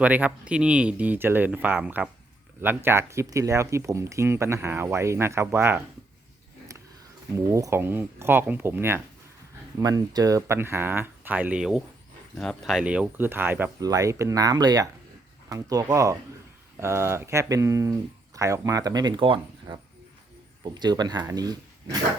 สวัสดีครับที่นี่ดีเจริญฟาร์มครับ หลังจากคลิปที่แล้วที่ผมทิ้งปัญหาไว้นะครับว่า หมูของข้อของผมเนี่ย มันเจอปัญหาถ่ายเหลวนะครับ ถ่ายเหลวคือถ่ายแบบไหลเป็นน้ำเลยอะ่ะบางตัวก็แค่เป็นถ่ายออกมาแต่ไม่เป็นก้อนครับ ผมเจอปัญหานี้นะครับ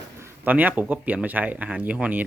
ตอนนี้ผมก็เปลี่ยนมาใช้อาหารยี่ห้อนี้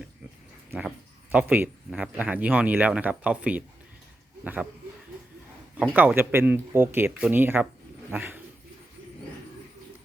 นะครับท็อปฟีดนะครับอาหารยี่ห้อนี้แล้วนะครับท็อปฟีดนะครับ ของเก่าจะเป็นโปรเกตตัวนี้ครับนะ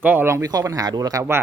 ก็ลองวิเคราะห์ปัญหาดูแล้วครับว่า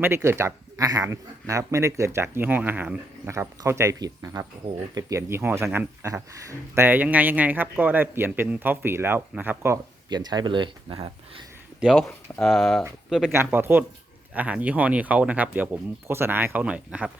ไม่ได้เกิดจากอาหารนะครับ ไม่ได้เกิดจากยี่ห้ออาหารนะครับ เข้าใจผิดนะครับโอ้โหไปเปลี่ยนยี่ห้อซะงั้นนะครับแต่ยังไงยังไงครับ ก็ได้เปลี่ยนเป็นท็อปฟีดแล้วนะครับ ก็เปลี่ยนใช้ไปเลยนะครับ เดี๋ยวเอ่อเพื่อเป็นการขอโทษอาหารยี่ห้อนี้เขานะครับ เดี๋ยวผมโฆษณาให้เขาหน่อยนะครับ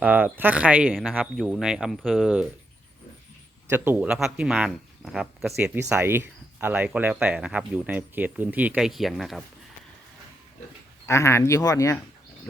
เอ่อถ้าใครนะครับอยู่ในอำเภอจตุรพักษ์พิมาน นะครับเกษตรวิสัยอะไรก็แล้วแต่นะครับ อยู่ในเขตพื้นที่ใกล้เคียงนะครับ อาหารยี่ห้อนี้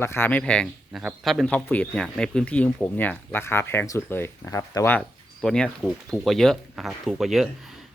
ราคาไม่แพงนะครับ ถ้าเป็นท็อปฟีดเนี่ยในพื้นที่ของผมเนี่ยราคาแพงสุดเลยนะครับ แต่ว่าตัวนี้ถูกถูกกว่าเยอะนะครับถูกกว่าเยอะ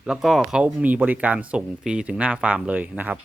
แล้วก็เขามีบริการส่งฟรีถึงหน้าฟาร์มเลยนะครับ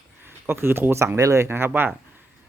ก็คือโทรสั่งได้เลยนะครับว่า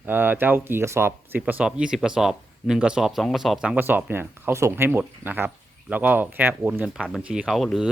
เออจะเอากี่กระสอบ 10 กระสอบ 20 กระสอบ 1 กระสอบ 2 กระสอบ 3 กระสอบเนี่ยเขาส่งให้หมดนะครับ แล้วก็แค่โอนเงินผ่านบัญชีเขาหรือ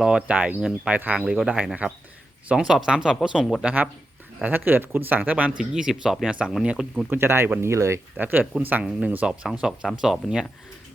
รอจ่ายเงินปลายทางเลยก็ได้นะครับสองสอบสามสอบก็ส่งหมดนะครับ แต่ถ้าเกิดคุณสั่งถ้าประมาณถึง20สอบเนี่ยสั่งวันนี้ก็คุณก็จะได้วันนี้เลย แต่ถ้าเกิดคุณสั่ง1สอบ2สอบ3สอบวันนี้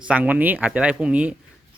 สั่งวันนี้อาจจะได้พรุ่งนี้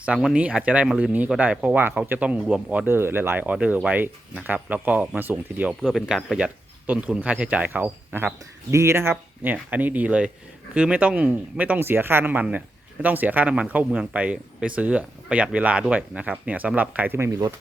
สั่งวันนี้อาจจะได้มาลืนนี้ก็ได้ เพราะว่าเขาจะต้องรวมออเดอร์หลายๆออเดอร์ไว้นะครับ แล้วก็มาส่งทีเดียวเพื่อเป็นการประหยัดต้นทุนค่าใช้จ่ายเขานะครับ ดีนะครับ เนี่ย อันนี้ดีเลย คือไม่ต้องไม่ต้องเสียค่าน้ำมันเนี่ย ไม่ต้องเสียค่าน้ำมันเข้าเมืองไปไปซื้อประหยัดเวลาด้วยนะครับเนี่ยสำหรับใครที่ไม่มีรถ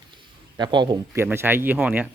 แต่พอผมเปลี่ยนมาใช้ยี่ห้อเนี้ย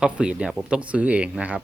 ท็อปฟีดเนี่ยผมต้องซื้อเองนะครับ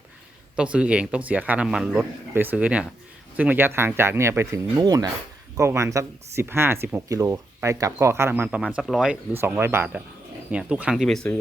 ต้องซื้อเองต้องเสียค่าน้ำมันรถไปซื้อเนี่ย ซึ่งระยะทางจากเนี่ยไปถึงนู่นอะก็ประมาณสักสิบห้าสิบหกกิโล ไปกลับก็ค่าน้ำมันประมาณสักร้อยหรือสองร้อยบาทอะเนี่ยทุกครั้งที่ไปซื้อ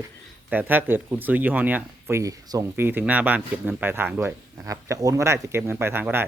แต่ถ้าเกิดคุณซื้อยี่ห้อเนี้ยฟรีส่งฟรีถึงหน้าบ้านเก็บเงินปลายทางด้วยนะครับจะโอนก็ได้จะเก็บเงินปลายทางก็ได้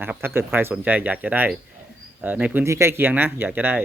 นะครับถ้าเกิดใครสนใจอยากจะได้ ในพื้นที่ใกล้เคียงนะ อยากจะได้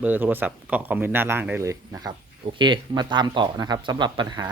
เบอร์โทรศัพท์ก็คอมเมนต์ด้านล่างได้เลยนะครับ โอเค มาตามต่อนะครับสำหรับปัญหา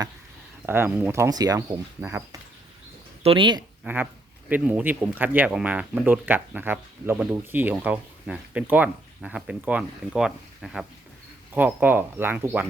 หมูท้องเสียของผมนะครับ ตัวนี้นะครับเป็นหมูที่ผมคัดแยกออกมา มันโดนกัดนะครับ เรามาดูขี้ของเขานะเป็นก้อนนะครับ เป็นก้อนเป็นก้อนนะครับข้อก็ล้างทุกวัน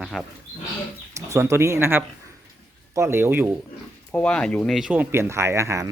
นะครับ ส่วนตัวนี้นะครับ ก็เหลวอยู่ เพราะว่าอยู่ในช่วงเปลี่ยนถ่ายอาหาร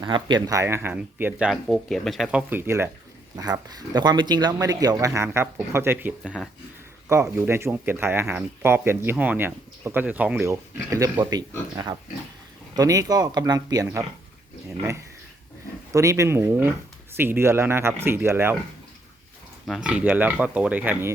นะครับเปลี่ยนถ่ายอาหารเปลี่ยนจากโปรเกตมาใช้ท็อปฟีดนี่แหละนะครับ แต่ความเป็นจริงแล้วไม่ได้เกี่ยวกับอาหารครับ ผมเข้าใจผิดนะฮะก็อยู่ในช่วงเปลี่ยนถ่ายอาหาร พอเปลี่ยนยี่ห้อเนี่ยมันก็จะท้องเหลวเป็นเรื่องปกตินะครับ ตัวนี้ก็กำลังเปลี่ยนครับ เห็นไหมตัวนี้เป็นหมูสี่เดือนแล้วนะครับสี่เดือนแล้วนะสี่เดือนแล้วก็โตได้แค่นี้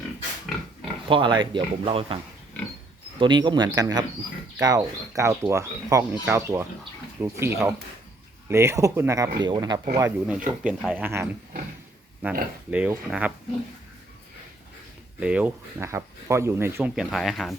เพราะอะไรเดี๋ยวผมเล่าให้ฟัง ตัวนี้ก็เหมือนกันครับเก้าเก้าตัวพอกนี้เก้าตัว ดูขี้เขา เหลวนะครับเหลวนะครับ เพราะว่าอยู่ในช่วงเปลี่ยนถ่ายอาหารนั่นเหลวนะครับเหลวนะครับ เพราะอยู่ในช่วงเปลี่ยนถ่ายอาหาร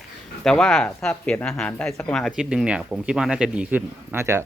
แต่ว่าถ้าเปลี่ยนอาหารได้สักประมาณอาทิตย์หนึ่งเนี่ยผมคิดว่าน่าจะดีขึ้น น่าจะ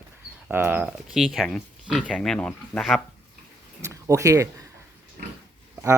ขี้แข็งขี้แข็งแน่นอนนะครับ โอเคเอ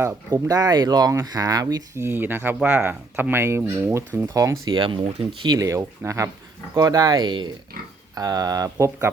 อผมได้ลองหาวิธีนะครับว่าทำไมหมูถึงท้องเสียหมูถึงขี้เหลวนะครับ ก็ได้ พบกับ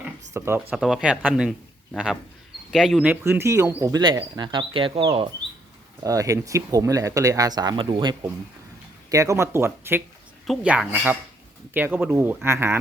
สัตวแพทย์ท่านหนึ่งนะครับ แกอยู่ในพื้นที่ของผมนี่แหละนะครับ แกก็เห็นคลิปผมนี่แหละก็เลยอาสามาดูให้ผม แกก็มาตรวจเช็คทุกอย่างนะครับ แกก็มาดูอาหาร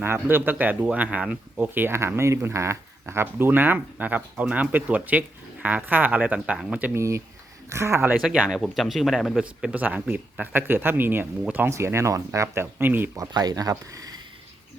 นะครับ เริ่มตั้งแต่ดูอาหารโอเค อาหารไม่มีปัญหานะครับ ดูน้ำนะครับ เอาน้ำไปตรวจเช็ค หาค่าอะไรต่างๆ มันจะมีค่าอะไรสักอย่างเนี่ยผมจำชื่อไม่ได้มันเป็นภาษาอังกฤษ ถ้าเกิดถ้ามีเนี่ยหมูท้องเสียแน่นอนนะครับ แต่ไม่มีปลอดภัยนะครับ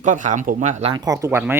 ก็ถามผมว่าล้างคอกทุกวันไหม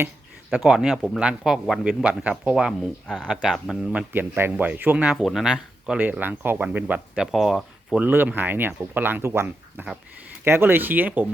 แต่ก่อนเนี่ยผมล้างคอกวันเว้นวันครับเพราะว่าหมูอาอากาศมันมันเปลี่ยนแปลงบ่อยช่วงหน้าฝนนะนะก็เลยล้างคอกวันเว้นวันแต่พอฝนเริ่มหายเนี่ย ผมก็ล้างทุกวันนะครับ แกก็เลยชี้ให้ผม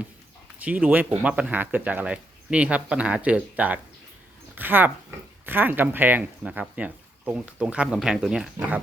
ชี้ดูให้ผมว่าปัญหาเกิดจากอะไร นี่ครับปัญหาเกิดจากคาบข้างกำแพงนะครับ เนี่ยตรงตรงข้ามกำแพงตัวเนี้ยนะครับ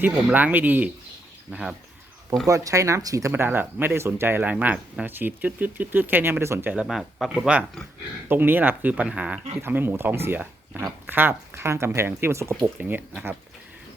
ที่ผมล้างไม่ดีนะครับ ผมก็ใช้น้ำฉีดธรรมดาแหละไม่ได้สนใจอะไรมากนะฉีดจุดจุดจุดจุดแค่นี้ไม่ได้สนใจอะไรมาก ปรากฏว่าตรงนี้แหละคือปัญหาที่ทำให้หมูท้องเสียนะครับคาบข้างกำแพงที่มันสกปรกอย่างเงี้ยนะครับ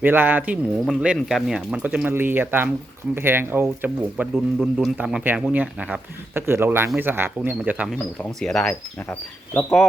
เวลาที่หมูมันเล่นกันเนี่ย มันก็จะมาเลียตามกำแพงเอาจมูกมาดุนดุนดุนตามกำแพงพวกเนี้ยนะครับ ถ้าเกิดเราล้างไม่สะอาดพวกเนี้ยมันจะทำให้หมูท้องเสียได้นะครับ แล้วก็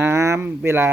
น้ำเวลา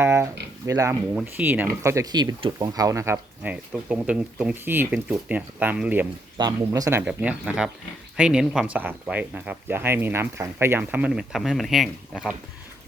เวลาหมูมันขี้เนี่ยมันเขาจะขี้เป็นจุดของเขานะครับไอ้ตรงตรงตรงตรงขี้เป็นจุดเนี่ยตามเหลี่ยมตามมุมลักษณะแบบเนี้ยนะครับ ให้เน้นความสะอาดไว้นะครับ อย่าให้มีน้ำขังพยายามทำให้มันทำให้มันแห้งนะครับ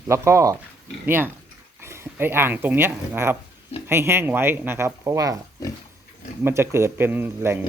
แล้วก็เนี่ยไอ้อ่างตรงเนี้ยนะครับ ให้แห้งไว้นะครับ เพราะว่ามันจะเกิดเป็นแหล่ง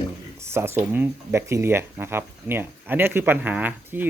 สะสมแบคทีเรียนะครับเนี่ยอันนี้คือปัญหาที่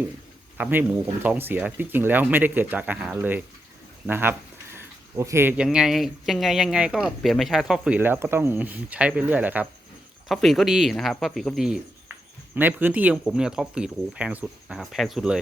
ทำให้หมูผมท้องเสียที่จริงแล้วไม่ได้เกิดจากอาหารเลย นะครับ โอเคยังไงยังไงยังไงก็เปลี่ยนไม่ใช่ท่อฟีดแล้วก็ต้องใช้ไปเรื่อยแหละครับท่อฟีดก็ดีนะครับท่อฟีดก็ดี ในพื้นที่ของผมเนี่ยท็อปฟีดโอ้โหแพงสุดนะครับแพงสุดเลย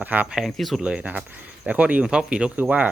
ราคาแพงที่สุดเลยนะครับ แต่ข้อดีของท็อปฟีดก็คือว่า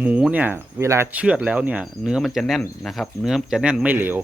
หมูเนี่ยเวลาเชือดแล้วเนี่ยเนื้อมันจะแน่นนะครับ เนื้อจะแน่นไม่เหลว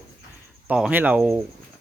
ต่อให้เรา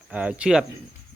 เอ่อเชือด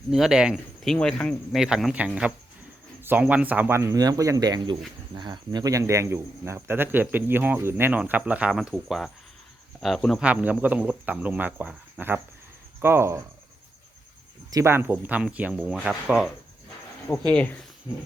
เนื้อแดงทิ้งไว้ทั้งในถังน้ำแข็งครับ สองวันสามวันเนื้อก็ยังแดงอยู่นะฮะเนื้อก็ยังแดงอยู่นะครับแต่ถ้าเกิดเป็นยี่ห้ออื่นแน่นอนครับ ราคามันถูกกว่าคุณภาพเนื้อมันก็ต้องลดต่ำลงมากว่านะครับ ก็ที่บ้านผมทำเขียงหมูครับ ก็โอเค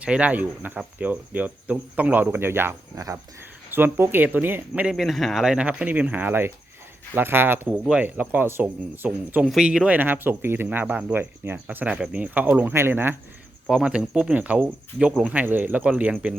ใช้ได้อยู่นะครับ เดี๋ยวเดี๋ยวต้องต้องรอดูกันยาวๆนะครับ ส่วนโปรเกตตัวนี้ไม่ได้เป็นหาอะไรนะครับ ไม่ได้เป็นหาอะไร ราคาถูกด้วย แล้วก็ส่งส่งส่งฟรีด้วยนะครับ ส่งฟรีถึงหน้าบ้านด้วยเนี่ยลักษณะแบบนี้เขาเอาลงให้เลยนะ พอมาถึงปุ๊บเนี่ยเขายกลงให้เลย แล้วก็เรียงเป็น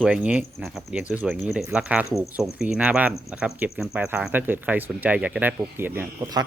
สวยๆอย่างนี้นะครับเรียงสวยๆอย่างนี้เลยราคาถูกส่งฟรีหน้าบ้านนะครับเก็บเงินปลายทางถ้าเกิดใครสนใจอยากจะได้โปรเกตเนี่ยก็ทัก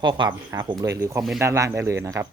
ข้อความหาผมเลยหรือคอมเมนต์ด้านล่างได้เลยนะครับ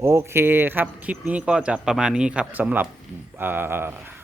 โอเคครับ คลิปนี้ก็จะประมาณนี้ครับสำหรับ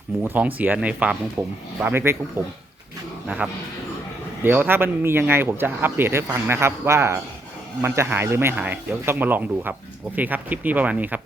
หมูท้องเสียในฟาร์มของผมฟาร์มเล็กๆของผมนะครับ เดี๋ยวถ้ามันมียังไงผมจะอัปเดตให้ฟังนะครับ ว่ามันจะหายหรือไม่หาย เดี๋ยวต้องมาลองดูครับ โอเคครับ คลิปนี้ประมาณนี้ครับ